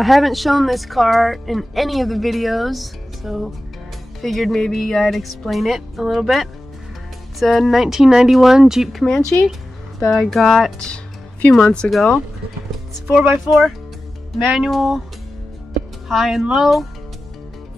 I haven't shown this car in any of the videos, so figured maybe I'd explain it a little bit. It's a 1991 Jeep Comanche that I got a few months ago. It's 4x4, manual, high and low,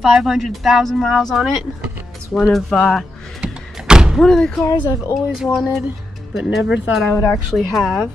500,000 miles on it. It's one of uh, one of the cars I've always wanted, but never thought I would actually have.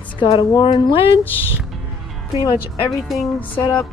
It's got a Warn winch, pretty much everything set up.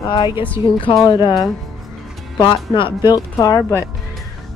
Uh, I guess you can call it a bought, not built car, but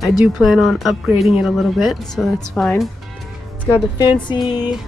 I do plan on upgrading it a little bit, so that's fine. It's got the fancy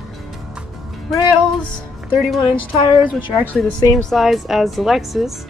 rails, 31 inch tires, which are actually the same size as the Lexus.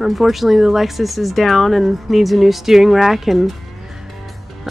Unfortunately, the Lexus is down and needs a new steering rack and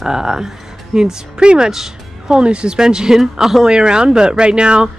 uh, needs pretty much whole new suspension all the way around, but right now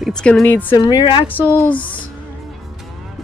it's gonna need some rear axles.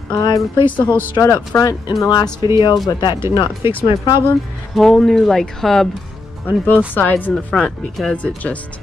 I replaced the whole strut up front in the last video, but that did not fix my problem. Whole new like hub on both sides in the front because it just,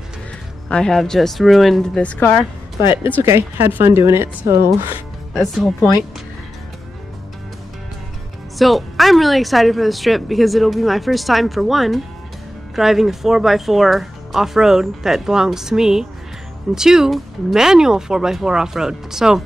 I have just ruined this car, but it's okay. Had fun doing it, so that's the whole point. So I'm really excited for this trip because it'll be my first time for one, driving a 4x4 off-road that belongs to me, and two, manual 4x4 off-road. So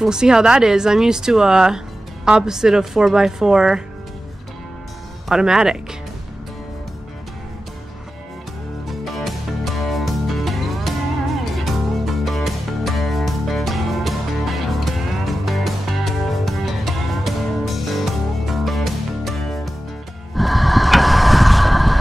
we'll see how that is. I'm used to a opposite of 4x4 automatic.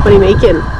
What are you making?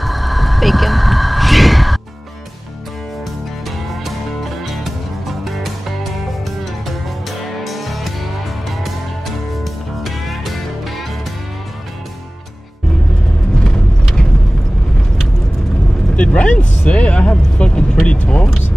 Have fucking pretty toes?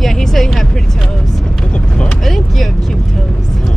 Yeah, he said you have pretty toes. What the fuck? I think you have cute toes. Oh.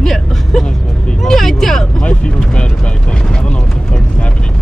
No. My feet- my No, I were- don't. My feet were better back then. I don't know what the fuck is happening.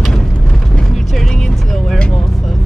You're turning into the werewolf of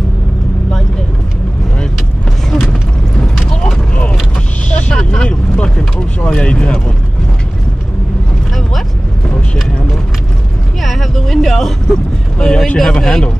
London. Right? oh, shit. You need a fucking oh shit. Oh yeah, you do have one. Have what? Oh shit handle. Yeah, I have the window. No, oh, The you actually have a thing. handle.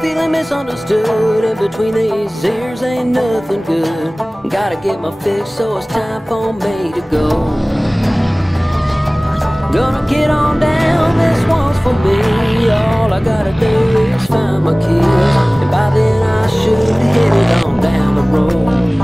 Feeling misunderstood. In between these ears, ain't nothing good. Gotta get my fix, so it's time for me to go. Gonna get on down, this one's for me. All I gotta do is find my keys. And by then, I should be headed on down the road.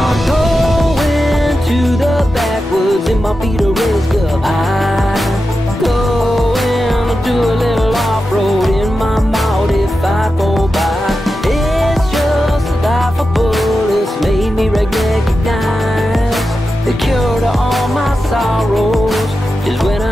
I'm going to the backwoods, and my feet are raised up high.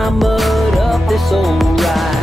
Up this old ride.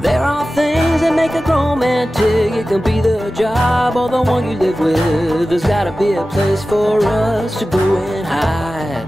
There are things that make a grown man tick. It can be the job or the one you live with. There's gotta be a place for us to go and hide.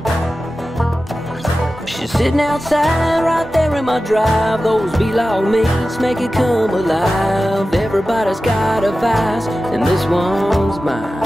She's sitting outside right in my drive. Those B-log mates make it come alive. Everybody's got a vice, and this one's mine.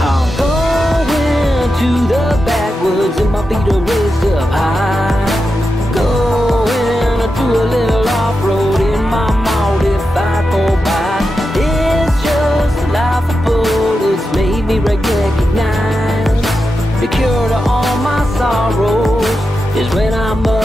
I'm going to the backwoods, and my feet are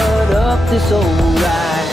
Sure been a while.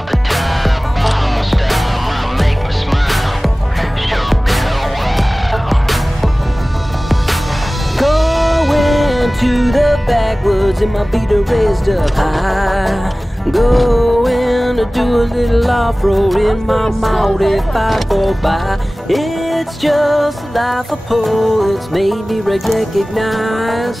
Going to the backwoods and my are raised up high. Going to do a little off-road in my Maudi 5-4 It's just the life of poets made me recognize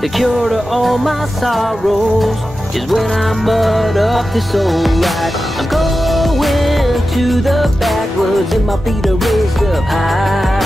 The cure to all my sorrows is when I mud up this old ride. I'm going to the backwoods and my feet are raised up high.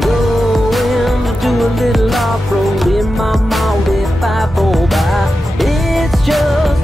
Going to do a little off-road in my Maudi 5-4 It's just the life of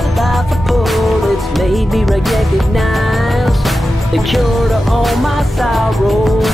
poets made me recognize The cure to all my sorrows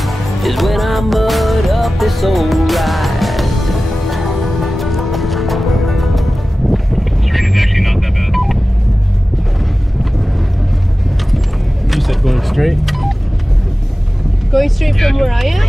is when I mud up this old ride Terrain is actually not that bad. You said going straight? Going straight from where I am?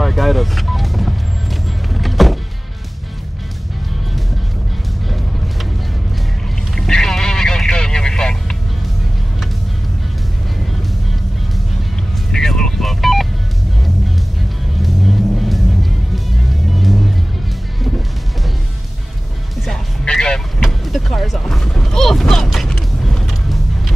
Alright, guide us.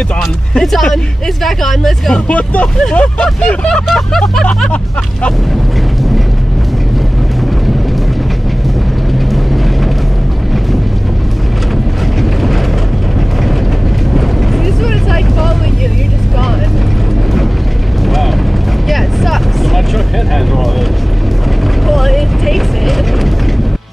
It's on. It's on. It's back on. Let's go. what the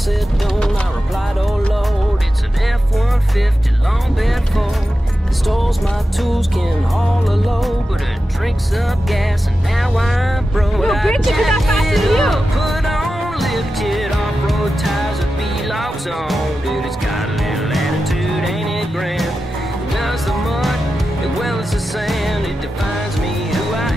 said don't, I replied, oh lord, it's an F-150 long bed Ford. It stores my tools, can haul a load, but it drinks up gas,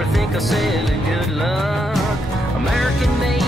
if you ever think of selling good luck. American made,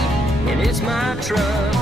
and it's my truck.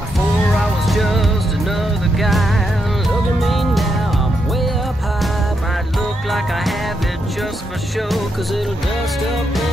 Before I was just another guy. Look at me now, I'm way up high. Might look like I have it just for show, cause it'll dust up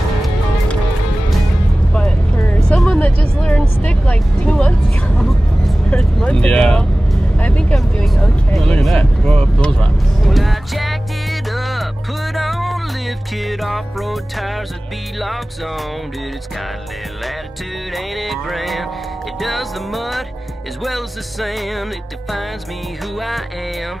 month Yeah. ago, I think I'm doing okay. Oh, look at that. Go up those rocks. Well, I jacked it up, put on lift kit off-road tires with B-locks on. Dude, it's got a little attitude, ain't it grand? It does the mud as well as the sand. It defines me who I am.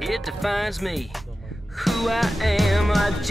It defines me who I am. I what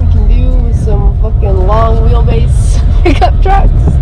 we can do with some fucking long wheelbase pickup trucks.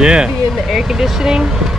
Yeah. be in the air conditioning?